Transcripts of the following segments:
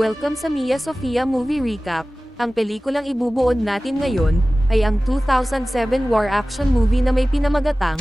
Welcome sa Mia Sofia Movie Recap. Ang pelikulang ibubuod natin ngayon ay ang 2007 war action movie na may pinamagatang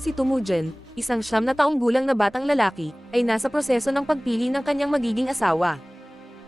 Si Tumujen, isang siyam na taong gulang na batang lalaki, ay nasa proseso ng pagpili ng kanyang magiging asawa.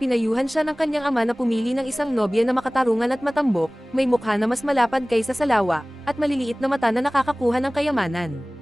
Pinayuhan siya ng kanyang ama na pumili ng isang nobya na makatarungan at matambok, may mukha na mas malapad kaysa sa lawa, at maliliit na mata na nakakakuha ng kayamanan.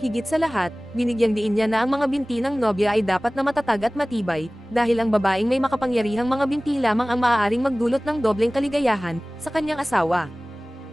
Higit sa lahat, binigyang diin niya na ang mga binti ng nobya ay dapat na matatag at matibay, dahil ang babaeng may makapangyarihang mga binti lamang ang maaaring magdulot ng dobleng kaligayahan sa kanyang asawa.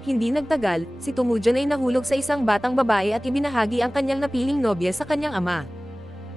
Hindi nagtagal, si Tumujan ay nahulog sa isang batang babae at ibinahagi ang kanyang napiling nobya sa kanyang ama.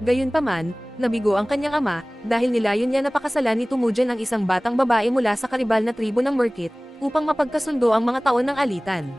Gayunpaman, nabigo ang kanyang ama, dahil nilayon niya na pakasalan ni Tumujan ang isang batang babae mula sa karibal na tribo ng Merkit, upang mapagkasundo ang mga taon ng alitan.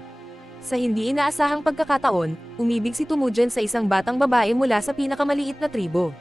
Sa hindi inaasahang pagkakataon, umibig si Tumujan sa isang batang babae mula sa pinakamaliit na tribo.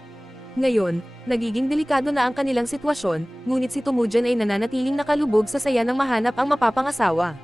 Ngayon, nagiging delikado na ang kanilang sitwasyon, ngunit si Tumujan ay nananatiling nakalubog sa saya ng mahanap ang mapapangasawa.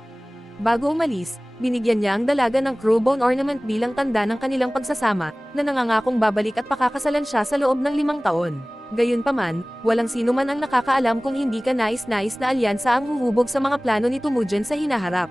Bago umalis, binigyan niya ang dalaga ng crowbone ornament bilang tanda ng kanilang pagsasama, na nangangakong babalik at pakakasalan siya sa loob ng limang taon. Gayunpaman, walang sino man ang nakakaalam kung hindi ka nais-nais na alyansa ang huhubog sa mga plano ni Tumujan sa hinaharap.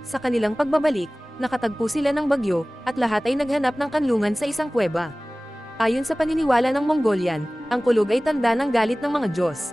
Sa kanilang pagbabalik, nakatagpo sila ng bagyo, at lahat ay naghanap ng kanlungan sa isang kuweba. Ayon sa paniniwala ng Mongolian, ang kulog ay tanda ng galit ng mga Diyos.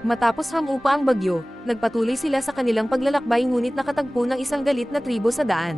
Matapos hamupa ang bagyo, nagpatuloy sila sa kanilang paglalakbay ngunit nakatagpo ng isang galit na tribo sa daan.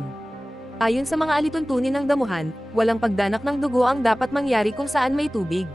Ayon sa mga alituntunin ng damuhan, walang pagdanak ng dugo ang dapat mangyari kung saan may tubig.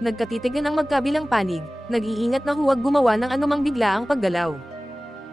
Nagkatitigan ang magkabilang panig, nag-iingat na huwag gumawa ng anumang biglaang paggalaw.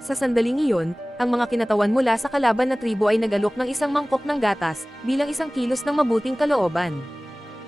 Sa sandaling iyon, ang mga kinatawan mula sa kalaban na tribo ay nagalok ng isang mangkok ng gatas, bilang isang kilos ng mabuting kalooban.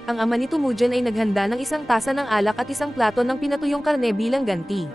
Ang ama ni Tumujan ay naghanda ng isang tasa ng alak at isang plato ng pinatuyong karne bilang ganti.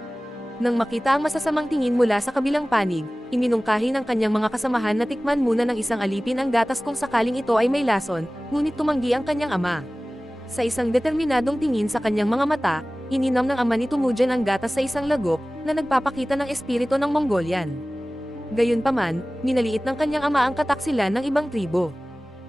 Nang makita ang masasamang tingin mula sa kabilang panig, iminungkahi ng kanyang mga kasamahan na tikman muna ng isang alipin ang gatas kung sakaling ito ay may lason, ngunit tumanggi ang kanyang ama. Sa isang determinadong tingin sa kanyang mga mata, ininom ng ama ni Tumujan ang gatas sa isang lagok, na nagpapakita ng espiritu ng Mongolian. Gayunpaman, minaliit ng kanyang ama ang kataksilan ng ibang tribo.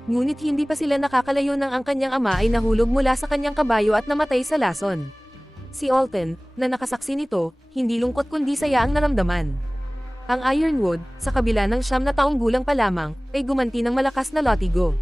Ngunit hindi pa sila nakakalayo nang ang kanyang ama ay nahulog mula sa kanyang kabayo at namatay sa lason. Si Alton, na nakasaksi nito, hindi lungkot kundi saya ang naramdaman. Ang Ironwood, sa kabila ng siyam na taong gulang pa lamang, ay gumanti ng malakas na lotigo.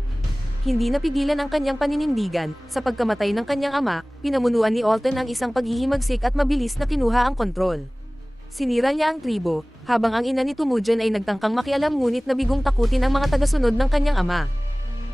Hindi napigilan ang kanyang paninindigan, sa pagkamatay ng kanyang ama, pinamunuan ni Alton ang isang paghihimagsik at mabilis na kinuha ang kontrol. Sinira niya ang tribo, habang ang ina ni Tumujan ay nagtangkang makialam ngunit nabigong takutin ang mga tagasunod ng kanyang ama.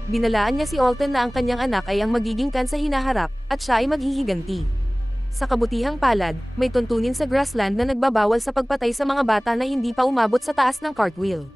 Binalaan niya si Alton na ang kanyang anak ay ang magiging kan sa hinaharap, at siya ay maghihiganti. Sa kabutihang palad, may tuntunin sa grassland na nagbabawal sa pagpatay sa mga bata na hindi pa umabot sa taas ng cartwheel.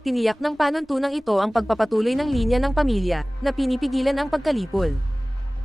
Tiniyak ng panuntunang ito ang pagpapatuloy ng linya ng pamilya, na pinipigilan ang pagkalipol.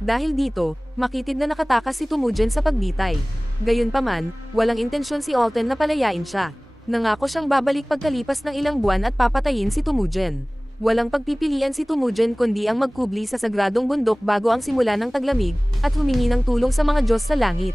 Dahil dito, makitid na nakatakas si Tumujan sa pagbitay. Gayunpaman, walang intensyon si Alton na palayain siya. Nangako siyang babalik pagkalipas ng ilang buwan at papatayin si Tumujan. Walang pagpipilian si Tumujan kundi ang magkubli sa sagradong bundok bago ang simula ng taglamig, at humingi ng tulong sa mga Diyos sa langit.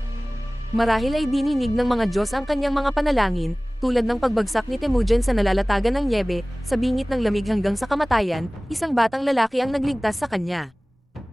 Marahil ay dininig ng mga Diyos ang kanyang mga panalangin, tulad ng pagbagsak ni Temujin sa nalalatagan ng nyebe, sa bingit ng lamig hanggang sa kamatayan, isang batang lalaki ang nagligtas sa kanya.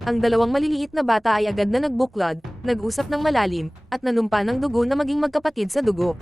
Ang dalawang maliliit na bata ay agad na nagbuklod, nag-usap ng malalim, at nanumpa ng dugo na maging magkapatid sa dugo.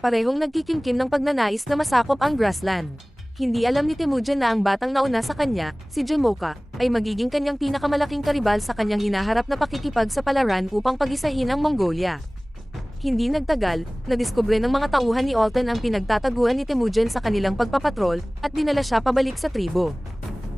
Parehong nagkikimkim ng pagnanais na masakop ang grassland. Hindi alam ni Temujin na ang batang nauna sa kanya, si Jumoka, ay magiging kanyang pinakamalaking karibal sa kanyang hinaharap na pakikipag sa palaran upang pagisahin ang Mongolia. Hindi nagtagal, nadiskubre ng mga tauhan ni Alton ang pinagtataguan ni Temujin sa kanilang pagpapatrol, at dinala siya pabalik sa tribo.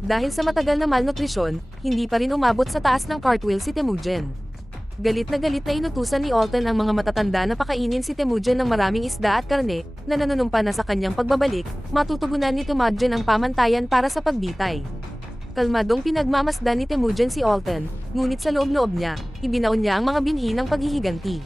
Dahil sa matagal na malnutrisyon, hindi pa rin umabot sa taas ng cartwheel si Temujin. Galit na galit na inutusan ni Alton ang mga matatanda na pakainin si Temujin ng maraming isda at karne, na nanunumpa na sa kanyang pagbabalik, matutugunan ni Temujin ang pamantayan para sa pagbitay. Kalmadong pinagmamasdan ni Temujin si Alton, ngunit sa loob-loob niya, ibinaon niya ang mga binhi ng paghihiganti.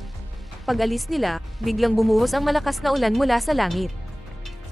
Pag-alis nila, biglang bumuhos ang malakas na ulan mula sa langit.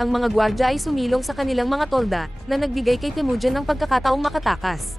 Ang mga gwardya ay sumilong sa kanilang mga tolda, na nagbigay kay Temujin ng pagkakataong makatakas.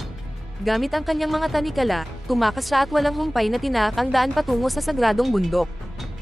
Gamit ang kanyang mga tanikala, tumakas siya at walang humpay na tinaak ang daan patungo sa sagradong bundok.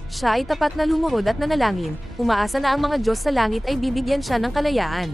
Siya ay tapat na lumuhod at nanalangin, umaasa na ang mga Diyos sa langit ay bibigyan siya ng kalayaan.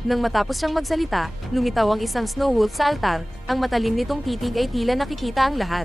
Nang matapos siyang magsalita, lumitaw ang isang snow wolf sa altar, ang matalim nitong titig ay tila nakikita ang lahat.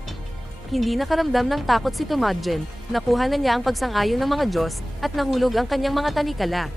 Hindi nakaramdam ng takot si Tumodjen, nakuha na niya ang pagsang-ayon ng mga Diyos, at nahulog ang kanyang mga tanikala.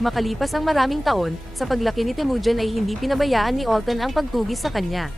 Makalipas ang maraming taon, sa paglaki ni Temujin ay hindi pinabayaan ni Alton ang pagtugis sa kanya.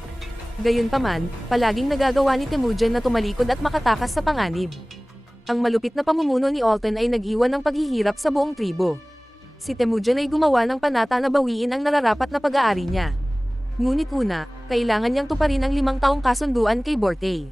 Gayunpaman, palaging nagagawa ni Temujin na tumalikod at makatakas sa panganib. Ang malupit na pamumuno ni Alton ay nag-iwan ng paghihirap sa buong tribo. Si Temujin ay gumawa ng panata na bawiin ang nararapat na pag-aari niya. Ngunit una, kailangan niyang tuparin ang limang taong kasunduan kay Borte.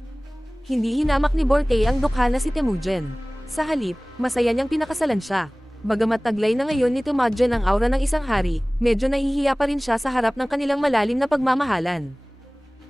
Hindi hinamak ni Borte ang dukha na si Temujin. Sa halip, masaya niyang pinakasalan siya. Bagamat taglay na ngayon ni Temujin ang aura ng isang hari, medyo nahihiya pa rin siya sa harap ng kanilang malalim na pagmamahalan.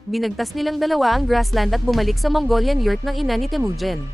Binagtas nilang dalawa ang grassland at bumalik sa Mongolian yurt ng ina ni Temujin.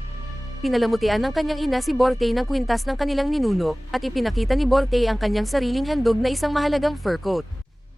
Pinalamutian ng kanyang ina si Borte ng kwintas ng kanilang ninuno, at ipinakita ni Borte ang kanyang sariling handog na isang mahalagang fur coat.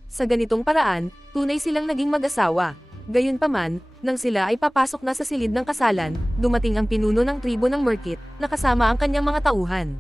Sa ganitong paraan, tunay silang naging mag-asawa. Gayunpaman, nang sila ay papasok na sa silid ng kasalan, dumating ang pinuno ng tribo ng Merkit, na kasama ang kanyang mga tauhan.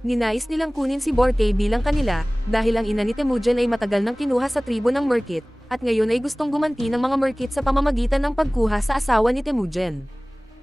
Ninais nilang kunin si Borte bilang kanila, dahil ang ina ni Temujin ay matagal nang kinuha sa tribo ng Merkit, at ngayon ay gustong gumanti ng mga Merkit sa pamamagitan ng pagkuha sa asawa ni Temujin.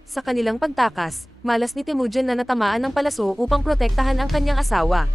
Sa kanilang pagtakas, malas ni Temujin na natamaan ng palaso upang protektahan ang kanyang asawa.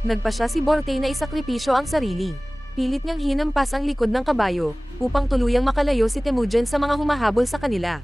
Nagpa siya si Borte na isakripisyo ang sarili. Pilit niyang hinampas ang likod ng kabayo, upang tuluyang makalayo si Temujin sa mga humahabol sa kanila.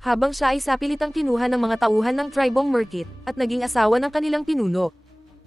Habang siya ay sapilitang kinuha ng mga tauhan ng tribong Merkit, at naging asawa ng kanilang pinuno.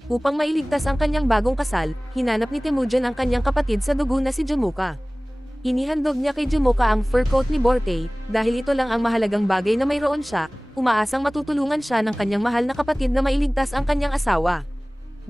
Upang mailigtas ang kanyang bagong kasal, hinanap ni Temujin ang kanyang kapatid sa dugo na si Jamuka. Inihandog niya kay Jamuka ang fur coat ni Borte, dahil ito lang ang mahalagang bagay na mayroon siya, umaasang matutulungan siya ng kanyang mahal na kapatid na mailigtas ang kanyang asawa.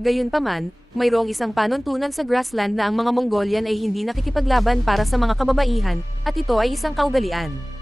Gayunpaman, mayroong isang panuntunan sa grassland na ang mga Mongolian ay hindi nakikipaglaban para sa mga kababaihan, at ito ay isang kaugalian.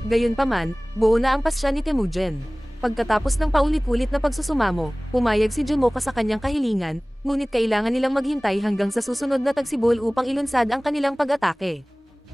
Gayunpaman, buo na ang pasya ni Temujin. Pagkatapos ng paulit-ulit na pagsusumamo, pumayag si Jumoka sa kanyang kahilingan, ngunit kailangan nilang maghintay hanggang sa susunod na tagsibol upang ilunsad ang kanilang pag-atake.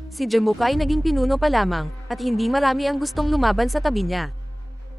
Si Jamuka ay naging pinuno pa lamang, at hindi marami ang gustong lumaban sa tabi niya.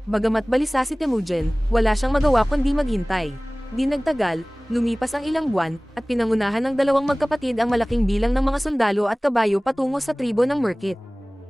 Bagamat balisa si Temujin, wala siyang magawa kundi maghintay. Di nagtagal, lumipas ang ilang buwan, at pinangunahan ng dalawang magkapatid ang malaking bilang ng mga sundalo at kabayo patungo sa tribo ng Merkit.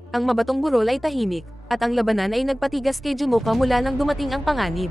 Ang mabatong burol ay tahimik, at ang labanan ay nagpatigas kay Jumoka mula nang dumating ang panganib.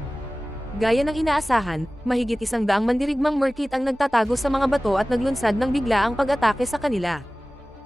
Gaya ng inaasahan, mahigit isang daang mandirigmang Merkit ang nagtatago sa mga bato at naglunsad ng bigla ang pag-atake sa kanila.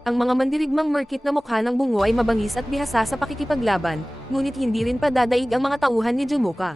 Ang mga mandirigmang Merkit na mukha ng bungo ay mabangis at bihasa sa pakikipaglaban, ngunit hindi rin pa dadaig ang mga tauhan ni Jumoka.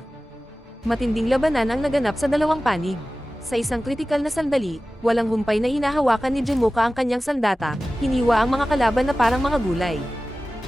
Matinding labanan ang naganap sa dalawang panig. Sa isang kritikal na sandali, walang humpay na hinahawakan ni Jamuka ang kanyang sandata, hiniwa ang mga kalaban na parang mga gulay.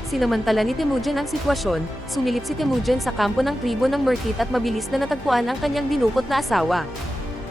Sinamantala ni Temujin ang sitwasyon, sumilip si Temujin sa kampo ng tribo ng Merkit at mabilis na natagpuan ang kanyang dinukot na asawa.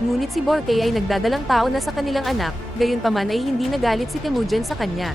Ngunit si Borte ay nagdadalang tao na sa kanilang anak, gayunpaman ay hindi nagalit si Temujin sa kanya.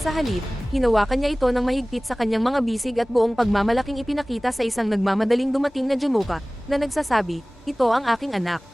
Sa halip, hinawakan niya ito ng mahigpit sa kanyang mga bisig at buong pagmamalaking ipinakita sa isang nagmamadaling dumating na Jamuka, na nagsasabi, ito ang aking anak.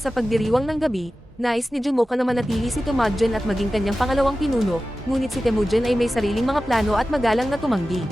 Sa pagdiriwang ng gabi, nais ni Jamuka na manatili si Temujin at maging kanyang pangalawang pinuno, ngunit si Temujin ay may sariling mga plano at magalang na tumanggi.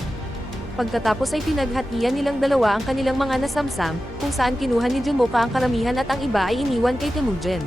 Pagkatapos ay pinaghatian nilang dalawa ang kanilang mga nasamsam, kung saan kinuha ni Jamuka ang karamihan at ang iba ay iniwan kay Temujin.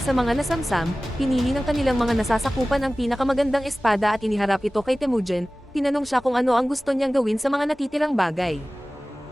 Sa mga nasamsam, pinili ng kanilang mga nasasakupan ang pinakamagandang espada at iniharap ito kay Temujin, tinanong siya kung ano ang gusto niyang gawin sa mga natitirang bagay.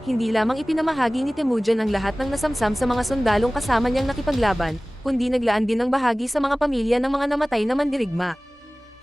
Hindi lamang ipinamahagi ni Temujin ang lahat ng nasamsam sa mga sundalong kasama niyang nakipaglaban, kundi naglaan din ng bahagi sa mga pamilya ng mga namatay na mandirigma.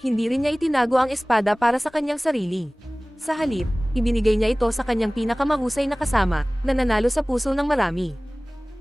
Hindi rin niya itinago ang espada para sa kanyang sarili. Sa halip, ibinigay niya ito sa kanyang pinakamahusay na kasama, na nanalo sa puso ng marami.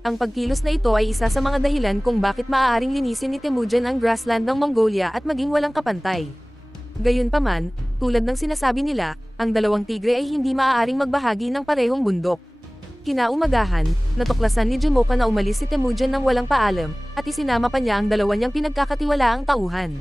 Ang pagkilos na ito ay isa sa mga dahilan kung bakit maaaring linisin ni Temujin ang grassland ng Mongolia at maging walang kapantay. Gayunpaman, tulad ng sinasabi nila, ang dalawang tigre ay hindi maaaring magbahagi ng parehong bundok. Kinaumagahan, natuklasan ni Jumoka na umalis si Temujin ng walang paalam, at isinama pa niya ang dalawa niyang pinagkakatiwalaang tauhan.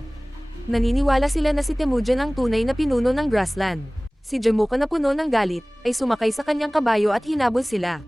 Naniniwala sila na si Temujin ang tunay na pinuno ng grassland. Si Jamuka na puno ng galit, ay sumakay sa kanyang kabayo at hinabol sila.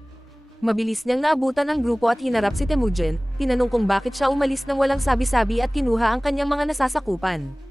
Mabilis niyang naabutan ang grupo at hinarap si Temujin, tinanong kung bakit siya umalis ng walang sabi-sabi at kinuha ang kanyang mga nasasakupan.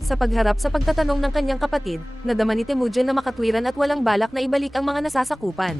Sa pagharap sa pagtatanong ng kanyang kapatid, nadama ni Temujin na makatwiran at walang balak na ibalik ang mga nasasakupan.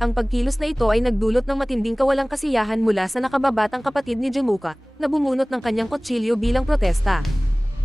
Ang pagkilos na ito ay nagdulot ng matinding kawalang kasiyahan mula sa nakababatang kapatid ni Jamuka, na bumunot ng kanyang kutsilyo bilang protesta.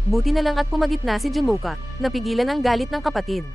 Buti na lang at pumagitna si Jamuka, napigilan ang galit ng kapatid.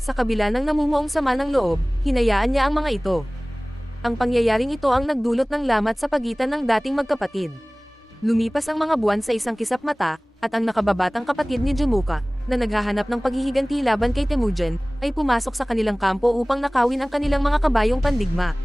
Sa kabila ng namumuong sama ng loob, hinayaan niya ang mga ito. Ang pangyayaring ito ang nagdulot ng lamat sa pagitan ng dating magkapatid. Lumipas ang mga buwan sa isang kisap mata, at ang nakababatang kapatid ni Jamuka, na naghahanap ng paghihiganti laban kay Temujin, ay pumasok sa kanilang kampo upang nakawin ang kanilang mga kabayong pandigma.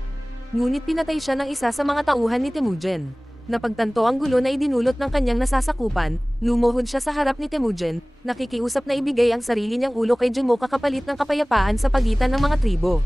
Ngunit pinatay siya ng isa sa mga tauhan ni Temujin. Napagtanto ang gulo na idinulot ng kanyang nasasakupan, lumuhod siya sa harap ni Temujin, nakikiusap na ibigay ang sarili niyang ulo kay Jamuka kapalit ng kapayapaan sa pagitan ng mga tribo.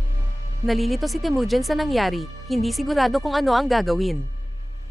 Nalilito si Temujin sa nangyari, hindi sigurado kung ano ang gagawin.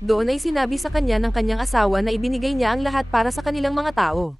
Doon ay sinabi sa kanya ng kanyang asawa na ibinigay niya ang lahat para sa kanilang mga tao.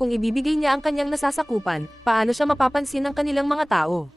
Kung ibibigay niya ang kanyang nasasakupan, paano siya mapapansin ng kanilang mga tao?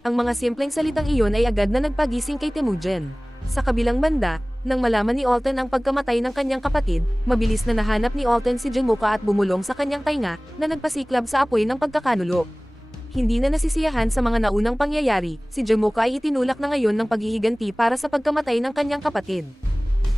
Ang mga simpleng salitang iyon ay agad na nagpagising kay Temujin. Sa kabilang banda, nang malaman ni Alton ang pagkamatay ng kanyang kapatid, mabilis na nahanap ni Alton si Jamuka at bumulong sa kanyang tainga, na nagpasiklab sa apoy ng pagkakanulo. Hindi na nasisiyahan sa mga naunang pangyayari, si Jamuka ay itinulak na ngayon ng paghihiganti para sa pagkamatay ng kanyang kapatid.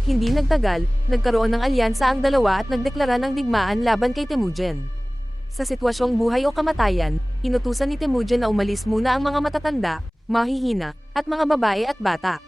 Hindi nagtagal, nagkaroon ng alyansa ang dalawa at nagdeklara ng digmaan laban kay Temujin. Sa sitwasyong buhay o kamatayan, inutusan ni Temujin na umalis muna ang mga matatanda, mahihina, at mga babae at bata.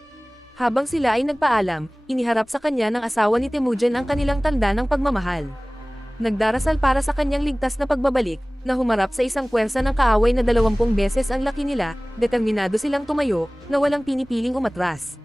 Habang sila ay nagpaalam, iniharap sa kanya ng asawa ni Temujin ang kanilang tanda ng pagmamahal. Nagdarasal para sa kanyang ligtas na pagbabalik, na humarap sa isang puwersa ng kaaway na dalawampung beses ang laki nila, determinado silang tumayo, na walang pinipiling umatras.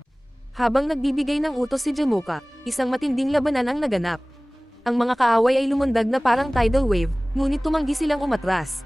Habang nagbibigay ng utos si Jamuka, isang matinding labanan ang naganap. Ang mga kaaway ay lumundag na parang tidal wave, ngunit tumanggi silang umatras.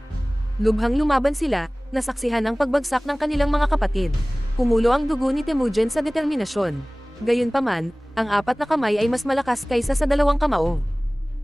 Lubhang lumaban sila, nasaksihan ang pagbagsak ng kanilang mga kapatid. Kumulo ang dugo ni Temujin sa determinasyon. Gayunpaman, ang apat na kamay ay mas malakas kaysa sa dalawang kamao.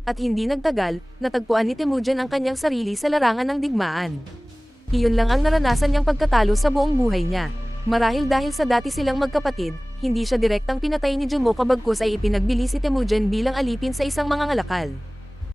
At hindi nagtagal, natagpuan ni Temujin ang kanyang sarili sa larangan ng digmaan. Iyon lang ang naranasan niyang pagkatalo sa buong buhay niya. Marahil dahil sa dati silang magkapatid, hindi siya direktang pinatay ni Jumoka bagkus ay ipinagbili si Temujin bilang alipin sa isang mga ngalakal.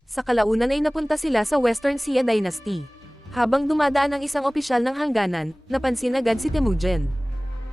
Sa kalaunan ay napunta sila sa Western Xia Dynasty. Habang dumadaan ang isang opisyal ng hangganan, napansin agad si Temujin.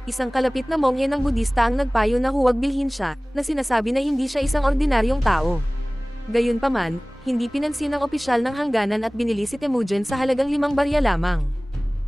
Isang kalapit na monghe ng Budista ang nagpayo na huwag bilhin siya, na sinasabi na hindi siya isang ordinaryong tao. Gayunpaman, hindi pinansin ng opisyal ng hangganan at binili si Temujin sa halagang limang barya lamang.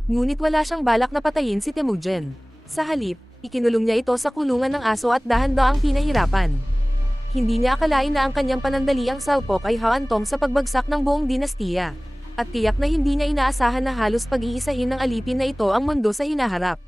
Ngunit wala siyang balak na patayin si Temujin. Sa halip, ikinulong niya ito sa kulungan ng aso at dahan-daang pinahirapan. Hindi niya akalain na ang kanyang panandaliang salpok ay haantong sa pagbagsak ng buong dinastiya. At tiyak na hindi niya inaasahan na halos pag-iisahin ng alipin na ito ang mundo sa hinaharap.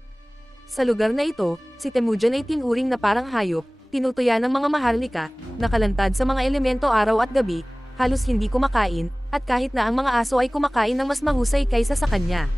Sa lugar na ito, si Temujin ay tinuring na parang hayop, tinutuya ng mga maharlika, nakalantad sa mga elemento araw at gabi, halos hindi kumakain, at kahit na ang mga aso ay kumakain ng mas mahusay kaysa sa kanya.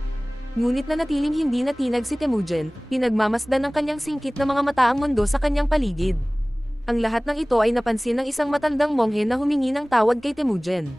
Ngunit na natiling hindi natinag si Temujin, pinagmamasdan ng kanyang singkit na mga mata ang mundo sa kanyang paligid. Ang lahat ng ito ay napansin ng isang matandang monghe na humingi ng tawad kay Temujin.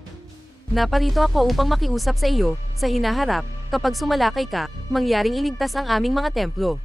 Naparito ako upang makiusap sa iyo, sa hinaharap, kapag sumalakay ka, mangyaring iligtas ang aming mga templo.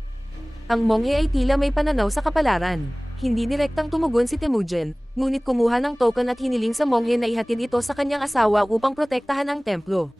Ang monghe ay tila may pananaw sa kapalaran. Hindi direktang tumugon si Temujin, ngunit kumuha ng token at hiniling sa monghe na ihatid ito sa kanyang asawa upang protektahan ang templo.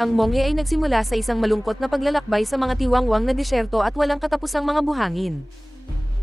Ang monghe ay nagsimula sa isang malungkot na paglalakbay sa mga tiwangwang na disyerto at walang katapusang mga buhangin.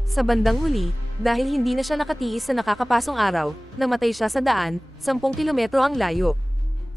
Sa bandang huli, dahil hindi na siya nakatiis sa nakakapasong araw, namatay siya sa daan, 10 kilometro ang layo.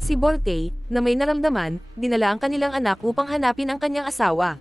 Si Borte, na may naramdaman, dinala ang kanilang anak upang hanapin ang kanyang asawa.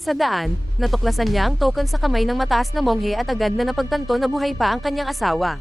Sa daan, natuklasan niya ang token sa kamay ng mataas na monghe at agad na napagtanto na buhay pa ang kanyang asawa.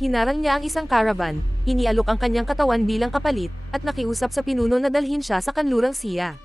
Hinarang niya ang isang caravan, inialok ang kanyang katawan bilang kapalit, at nakiusap sa pinuno na dalhin siya sa kanlurang siya.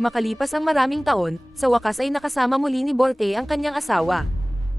Makalipas ang maraming taon, sa wakas ay nakasama muli ni Borte ang kanyang asawa.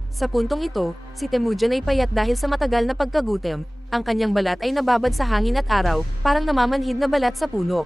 Sa puntong ito, si Temujin ay payat dahil sa matagal na pagkagutom, ang kanyang balat ay nababad sa hangin at araw, parang namamanhid na balat sa puno.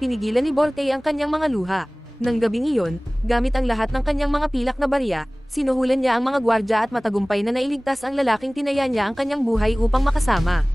Pinigilan ni Borte ang kanyang mga luha. Nang gabing iyon, gamit ang lahat ng kanyang mga pilak na barya, sinuhulan niya ang mga gwardya at matagumpay na nailigtas ang lalaking tinaya niya ang kanyang buhay upang makasama.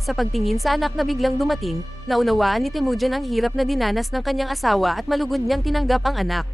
Sa pagtingin sa anak na biglang dumating, naunawaan ni Temujin ang hirap na dinanas ng kanyang asawa at malugod niyang tinanggap ang anak.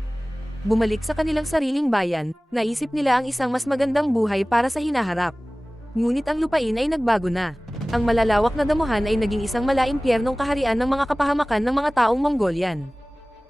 Bumalik sa kanilang sariling bayan, naisip nila ang isang mas magandang buhay para sa hinaharap. Ngunit ang lupain ay nagbago na. Ang malalawak na damuhan ay naging isang malaimpyernong kaharian ng mga kapahamakan ng mga taong Mongolian.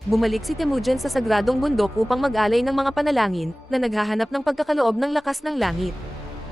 Bumalik si Temujin sa sagradong bundok upang mag-alay ng mga panalangin, na naghahanap ng pagkakaloob ng lakas ng langit.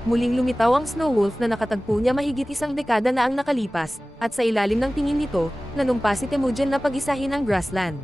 Muling lumitaw ang Snow Wolf na nakatagpo niya mahigit isang dekada na ang nakalipas, at sa ilalim ng tingin nito, nanumpa si Temujin na pag-isahin ang grassland.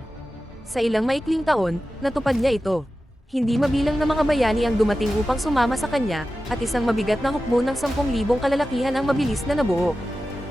Sa ilang maikling taon, natupad niya ito. Hindi mabilang na mga bayani ang dumating upang sumama sa kanya, at isang mabigat na hukbo ng 10,000 kalalakihan ang mabilis na nabuo.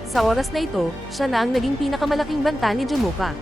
Sa oras na ito, siya na ang naging pinakamalaking banta ni Jamuka.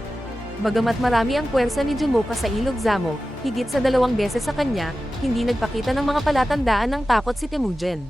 Bagamat marami ang puwersa ni Jamuka sa ilog Zamo, higit sa dalawang beses sa kanya, hindi nagpakita ng mga palatandaan ng takot si Temujin.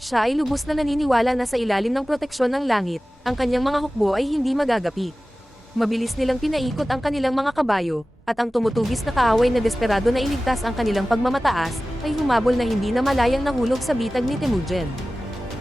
Siya ay lubos na naniniwala na sa ilalim ng proteksyon ng langit, ang kanyang mga hukbo ay hindi magagapi. Mabilis nilang pinaikot ang kanilang mga kabayo, at ang tumutugis na kaaway na desperado na iligtas ang kanilang pagmamataas, ay humabol na hindi na malayang nahulog sa bitag ni Temujin.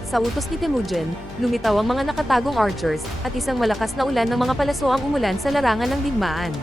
Sa utos ni Temujin, lumitaw ang mga nakatagong archers, at isang malakas na ulan ng mga palaso ang umulan sa larangan ng digmaan.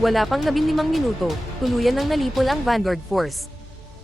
Wala pang 15 minuto, tuluyan nang nalipol ang Vanguard Force.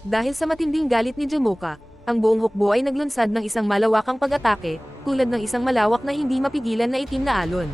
Dahil sa matinding galit ni Jamuka, ang buong hukbo ay naglunsad ng isang malawakang pag-atake, tulad ng isang malawak na hindi mapigilan na itim na alon.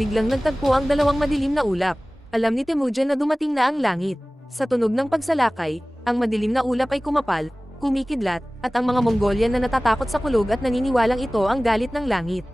Biglang nagtagpo ang dalawang madilim na ulap. Alam ni Temujin na dumating na ang langit. Sa tunog ng pagsalakay, ang madilim na ulap ay kumapal, kumikidlat, at ang mga Mongolian na natatakot sa kulog at naniniwalang ito ang galit ng langit.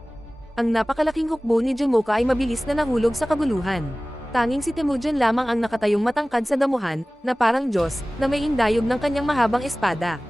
Ang napakalaking hukbo ni Jamuka ay mabilis na nahulog sa kaguluhan. Tanging si Temujin lamang ang nakatayong matangkad sa damuhan, na parang Diyos, na may indayog ng kanyang mahabang espada.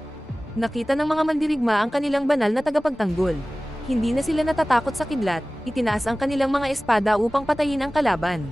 Nakita ng mga mandirigma ang kanilang banal na tagapagtanggol. Hindi na sila natatakot sa kidlat, itinaas ang kanilang mga espada upang patayin ang kalaban.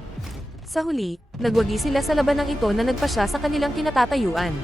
Sa huli, nagwagi sila sa labanang ito na nagpasya sa kanilang kinatatayuan.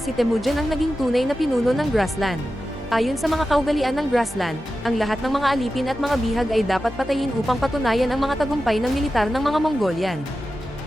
Si Temujin ang naging tunay na pinuno ng grassland. Ayon sa mga kaugalian ng grassland, ang lahat ng mga alipin at mga bihag ay dapat patayin upang patunayan ang mga tagumpay ng militar ng mga Mongolian.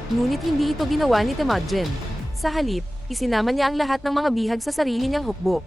Ngunit hindi ito ginawa ni Temujin. Sa halip, isinama niya ang lahat ng mga bihag sa sarili niyang hukbo.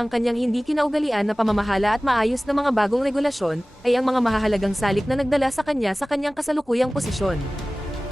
Ang kanyang hindi kinaugalian na pamamahala at maayos na mga bagong regulasyon, ay ang mga mahahalagang salik na nagdala sa kanya sa kanyang kasalukuyang posisyon.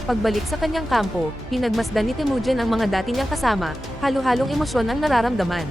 Pagbalik sa kanyang kampo, pinagmasdan ni Temujin ang mga dati niyang kasama, halo-halong emosyon ang nararamdaman.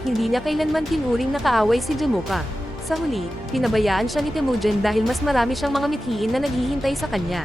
Hindi niya kailanman tinuring na kaaway si Jamuka. Sa huli, pinabayaan siya ni Temujin dahil mas marami siyang mga mithiin na naghihintay sa kanya.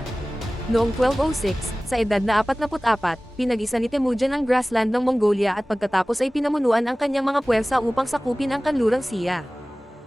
Noong 1206, sa edad na 44, pinag-isa ni Temujin ang grassland ng Mongolia at pagkatapos ay pinamunuan ang kanyang mga puwersa upang sakupin ang kanlurang siya.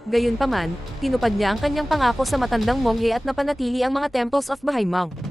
Gayunpaman, tinupad niya ang kanyang pangako sa matandang monghe at napanatili ang mga temples of Bahaimang.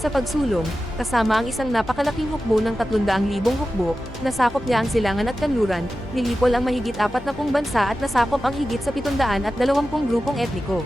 Sa pagsulong, kasama ang isang napakalaking hukbo ng 300,000 hukbo, nasakop niya ang silangan at kanluran, nilipol ang mahigit apat na pung bansa at nasakop ang higit sa 720 grupong etniko.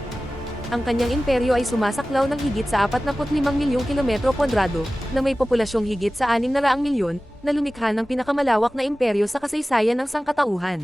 Ang kanyang imperyo ay sumasaklaw ng higit sa 45 milyong kilometro kwadrado, na may populasyong higit sa 600 milyon, na lumikha ng pinakamalawak na imperyo sa kasaysayan ng sangkatauhan.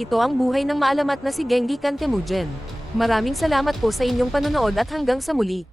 Ito ang buhay ng maalamat na si Genghis Khan Temujin. Maraming salamat po sa inyong panonood at hanggang sa muli.